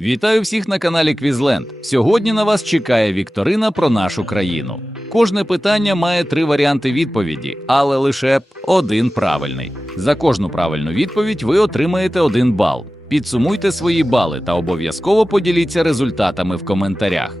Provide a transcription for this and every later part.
Вітаю всіх на каналі Квізленд. Сьогодні на вас чекає вікторина про нашу країну. Кожне питання має три варіанти відповіді, але лише один правильний. За кожну правильну відповідь ви отримаєте один бал. Підсумуйте свої бали та обов'язково поділіться результатами в коментарях.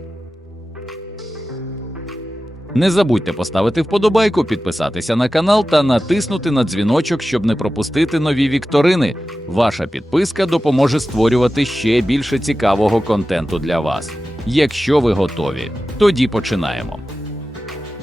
Не забудьте поставити вподобайку, підписатися на канал та натиснути на дзвіночок, щоб не пропустити нові вікторини. Ваша підписка допоможе створювати ще більше цікавого контенту для вас. Якщо ви готові, тоді починаємо.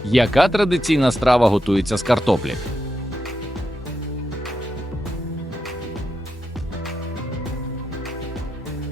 Яка традиційна страва готується з картоплі?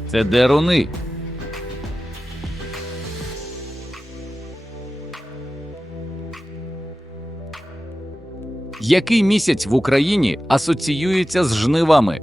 Це деруни. Який місяць в Україні асоціюється з жнивами?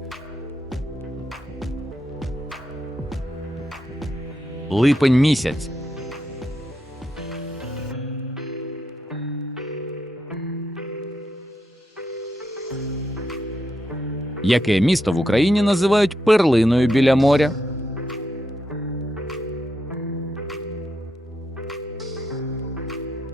Липень місяць. Яке місто в Україні називають перлиною біля моря?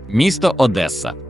Місто Одеса.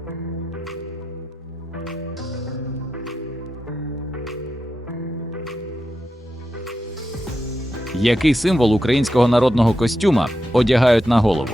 Який символ українського народного костюма одягають на голову?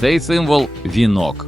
Цей символ вінок.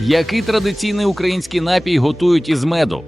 Який традиційний український напій готують із меду?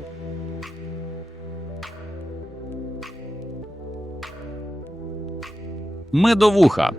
Медовуха.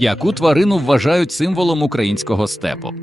Яку тварину вважають символом українського степу?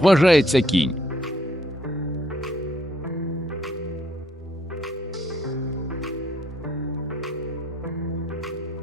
Вважається кінь.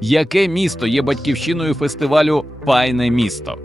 Яке місто є батьківщиною фестивалю Пайне місто?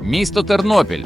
Місто Тернопіль.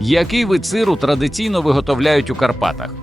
Який вид сиру традиційно виготовляють у Карпатах?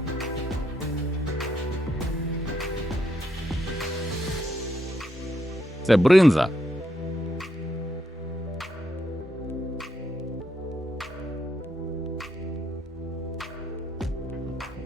Це бринза.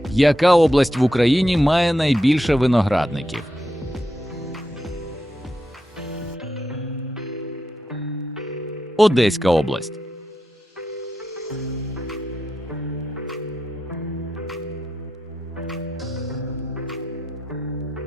Яка область в Україні має найбільше виноградників? Одеська область.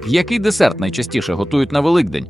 Який десерт найчастіше готують на Великдень?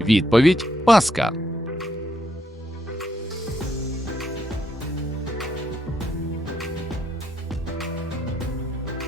Відповідь Паска.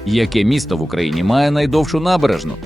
Яке місто в Україні має найдовшу набережну?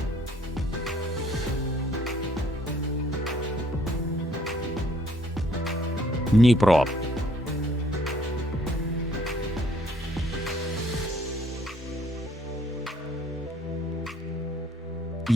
Дніпро.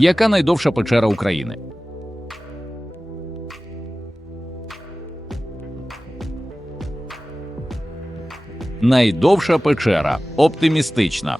Яка найдовша печера України? Найдовша печера оптимістична.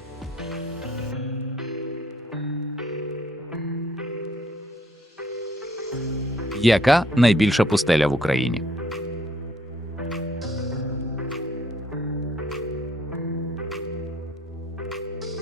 Яка найбільша пустеля в Україні?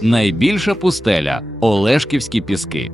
Найбільша пустеля Олешківські піски.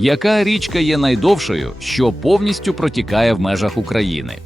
Яка річка є найдовшою, що повністю протікає в межах України?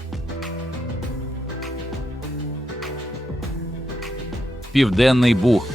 Південний Буг.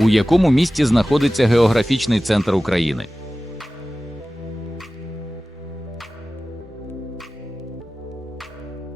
У якому місті знаходиться географічний центр України?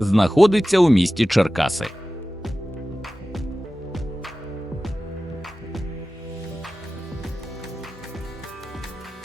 Знаходиться у місті Черкаси.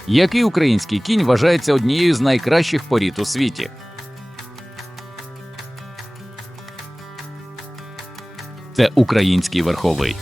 Який український кінь вважається однією з найкращих порід у світі? Це український верховий.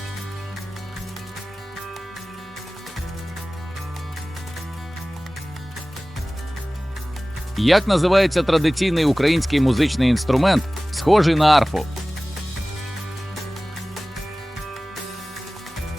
Як називається традиційний український музичний інструмент, схожий на арфу?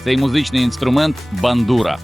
Цей музичний інструмент бандура.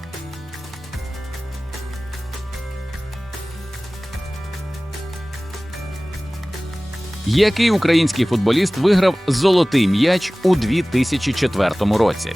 Який український футболіст виграв золотий м'яч у 2004 році?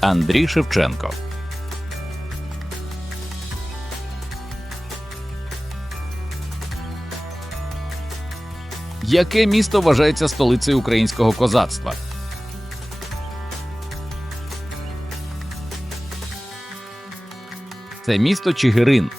Андрій Шевченко. Яке місто вважається столицею українського козацтва? Це місто Чигирин.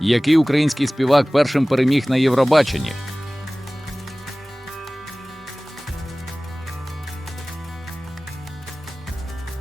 Який український співак першим переміг на Євробаченні?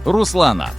Руслана.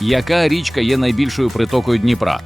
Яка річка є найбільшою притокою Дніпра?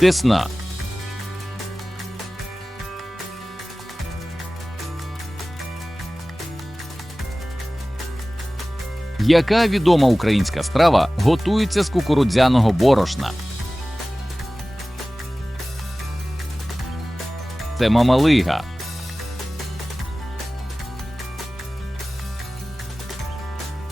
Десна. Яка відома українська страва готується з кукурудзяного борошна? Це мамалига.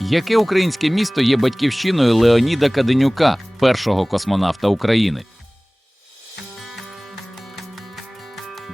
Яке українське місто є батьківщиною Леоніда Каденюка, першого космонавта України?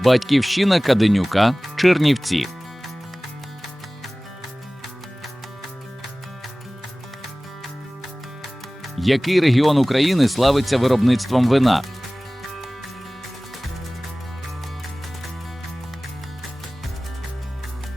Батьківщина Каденюка Чернівці. Який регіон України славиться виробництвом вина?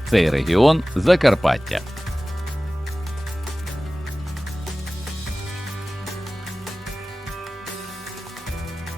Цей регіон Закарпаття.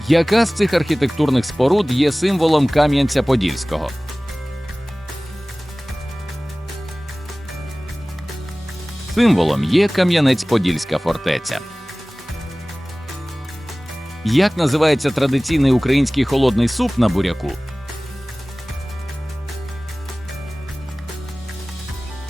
Яка з цих архітектурних споруд є символом Кам'янця-Подільського? Символом є Кам'янець-Подільська фортеця. Як називається традиційний український холодний суп на буряку?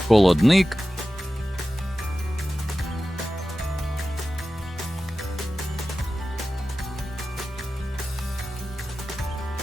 Холодник.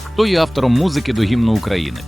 Хто є автором музики до гімну України?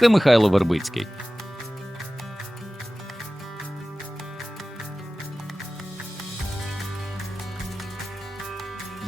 Це Михайло Вербицький.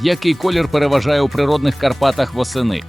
Який колір переважає у природних Карпатах восени?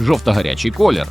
Жовто-гарячий колір.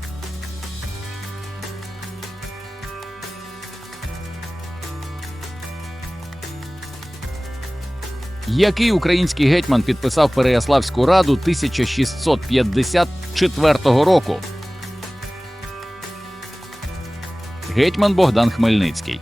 Який український гетьман підписав Переяславську раду 1654 року? Гетьман Богдан Хмельницький.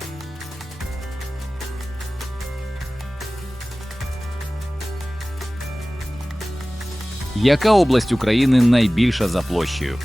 Яка область України найбільша за площею?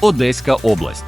Одеська область.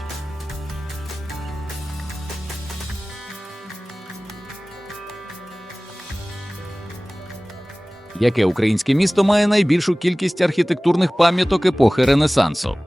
Яке українське місто має найбільшу кількість архітектурних пам'яток епохи Ренесансу?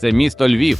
Це місто Львів.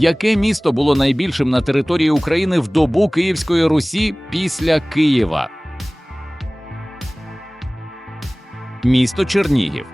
Яке місто було найбільшим на території України в добу Київської Русі після Києва? Місто Чернігів.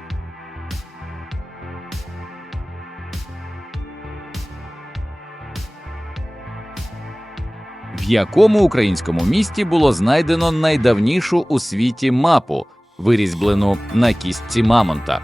В якому українському місті було знайдено найдавнішу у світі мапу, вирізблену на кістці Мамонта?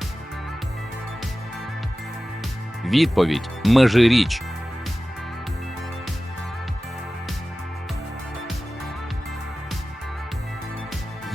Відповідь Межиріч.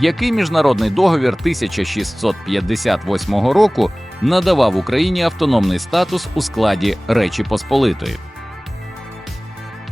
Який міжнародний договір 1658 року надавав Україні автономний статус у складі Речі Посполитої?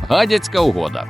Гадяцька угода.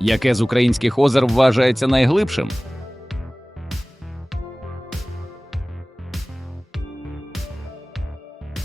Яке з українських озер вважається найглибшим?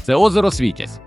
Це озеро Світязь.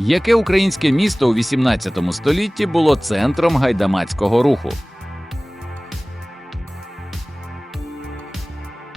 Яке українське місто у 18 столітті було центром гайдамацького руху?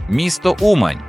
Місто Умань.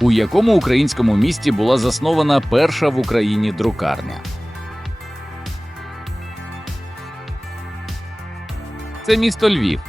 У якому українському місті була заснована перша в Україні друкарня? Це місто Львів.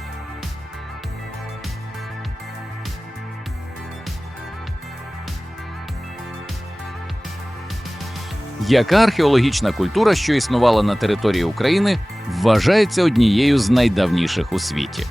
Яка археологічна культура, що існувала на території України, вважається однією з найдавніших у світі?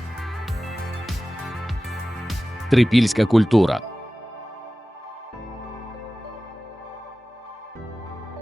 Трипільська культура.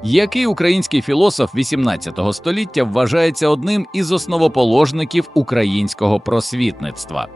Який український філософ XVIII століття вважається одним із основоположників українського просвітництва?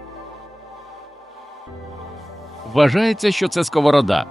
Вважається, що це сковорода.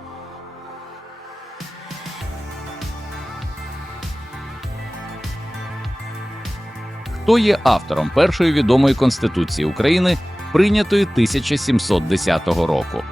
Хто є автором першої відомої конституції України, прийнятої 1710 року?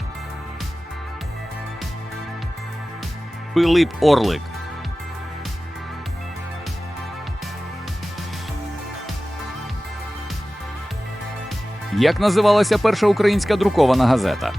Пилип Орлик. Як називалася перша українська друкована газета?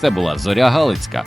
Це була Зоря Галицька.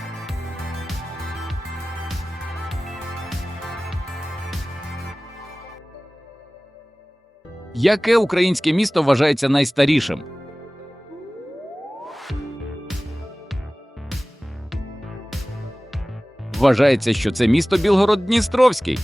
Яке українське місто вважається найстарішим? Вважається, що це місто Білгород-Дністровський.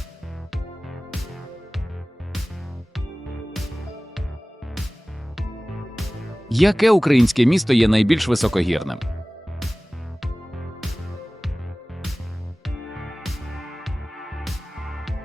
Яке українське місто є найбільш високогірним?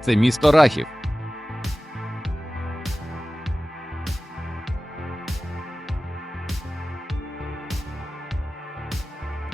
Це місто Рахів.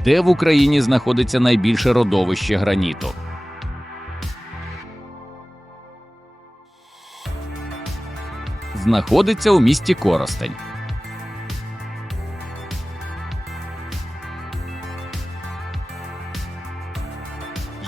Де в Україні знаходиться найбільше родовище граніту? Знаходиться у місті Коростень.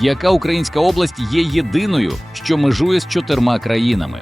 Яка українська область є єдиною, що межує з чотирма країнами?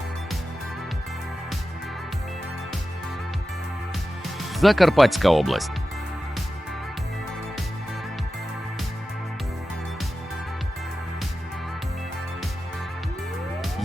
Закарпатська область.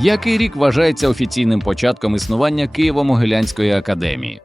Який рік вважається офіційним початком існування Києво-Могилянської академії?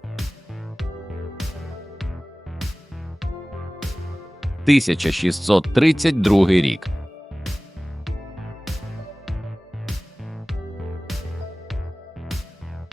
1632 рік.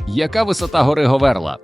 Яка висота гори Говерла?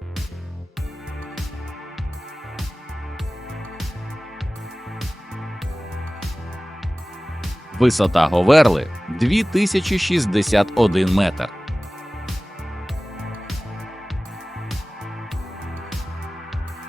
Висота Говерли 2061 метр.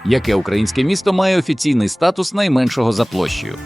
Яке українське місто має офіційний статус найменшого за площею?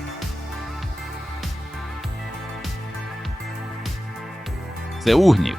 Це Угнів.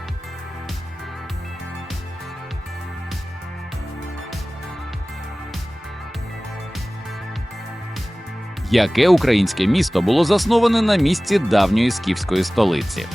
яке українське місто було засноване на місці давньої скіфської столиці.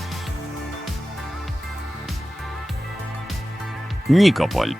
Нікополь.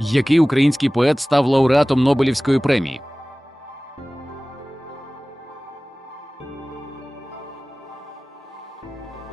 Який український поет став лауреатом Нобелівської премії?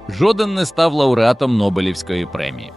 Жоден не став лауреатом Нобелівської премії.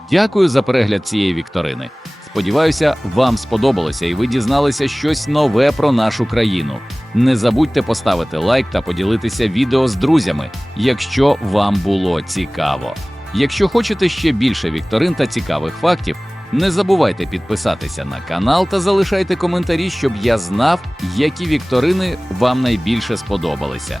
Дякую за перегляд цієї вікторини. Сподіваюся, вам сподобалося і ви дізналися щось нове про нашу країну. Не забудьте поставити лайк та поділитися відео з друзями, якщо вам було цікаво. Якщо хочете ще більше вікторин та цікавих фактів, не забувайте підписатися на канал та залишайте коментарі, щоб я знав, які вікторини вам найбільше сподобалися.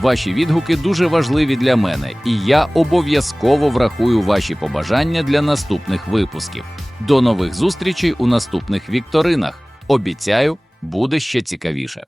Ваші відгуки дуже важливі для мене, і я обов'язково врахую ваші побажання для наступних випусків. До нових зустрічей у наступних вікторинах. Обіцяю, буде ще цікавіше.